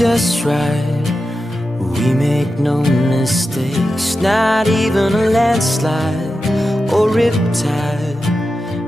just right. We make no mistakes, not even a landslide or riptide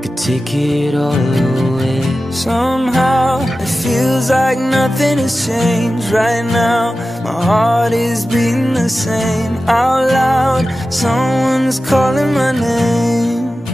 could take it all away. Somehow it feels like nothing has changed right now. My heart is beating the same out loud. Someone's calling my name.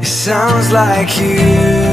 It sounds like you.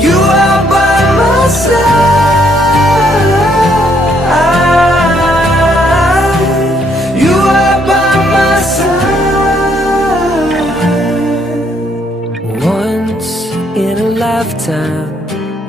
You are by my side. You are by my side. Once in a lifetime,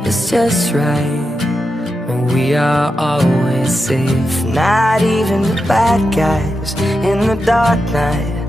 it's just right. We are always safe. Not even the bad guys in the dark night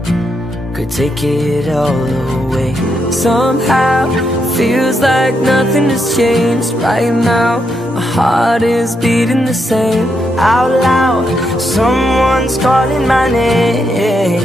could take it all away. Somehow, feels like nothing has changed right now. My heart is beating the same out loud. Someone's calling my name,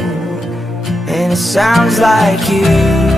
and it sounds like you.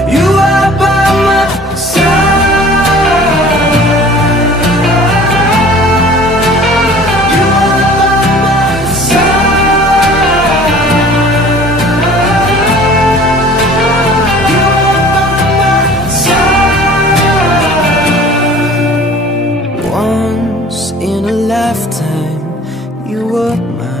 what my